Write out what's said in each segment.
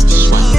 swipe, swipe.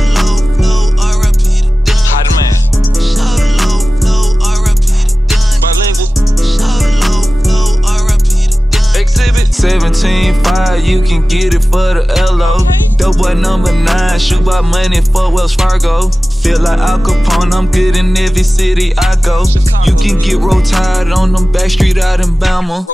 Seventeen five, you can get it for the LO. Okay. Dope boy number nine, shoot by money for Wells Fargo. Feel like Al Capone, I'm good in every city I go. You can get roll tired on them back street out in Bama.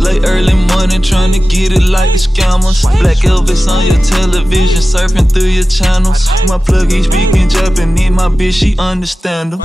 Up late early morning trying to get it like the scammers. Black Elvis on your television, surfing through your channels. My plug, he speaking Japanese, my bitch, she understand him.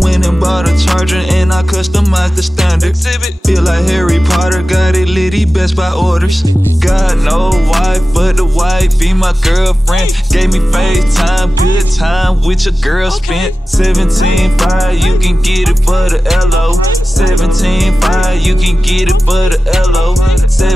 Went and bought a charger and I customized the standard. Feel like Harry Potter, got it lit, he best by orders. Got no wife, but the wife be my girlfriend. Gave me FaceTime, good time with your girl spent. 17 5, you can get it for the LO.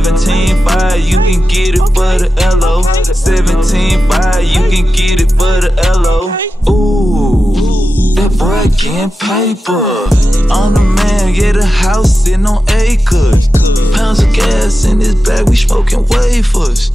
17 5, you can get it for the LO. 17 5, you can get it for the LO. Ooh, that boy getting paper. I'm the man, yeah, the house sitting on acres. Pounds of gas in this bag, we smoking wafers.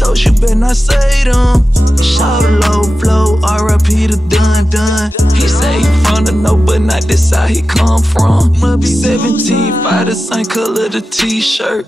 Hoes, you better not say them. Shout a low flow, RIP to done done. He say he from the no, but not this side he come from. Must 17, five the same color the t-shirt.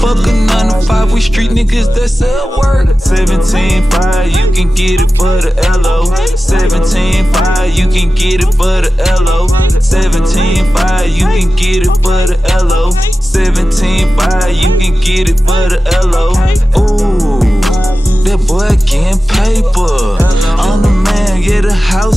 Fuck a 9 to 5, we street niggas that sell work. 17, 5, you can get it for the LO. 17, 5, you can get it for the LO. 17, 5, you can get it for the LO.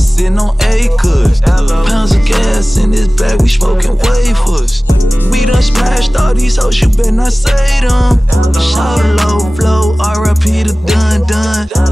sitting on acres. Pounds of gas in this bag, we smoking wafers. We done smashed all these hoes, you better not say them. Shawty Lo flow, RIP to Dun Dun. Uh,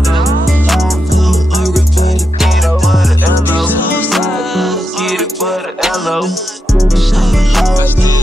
get it for the LO. Shout low,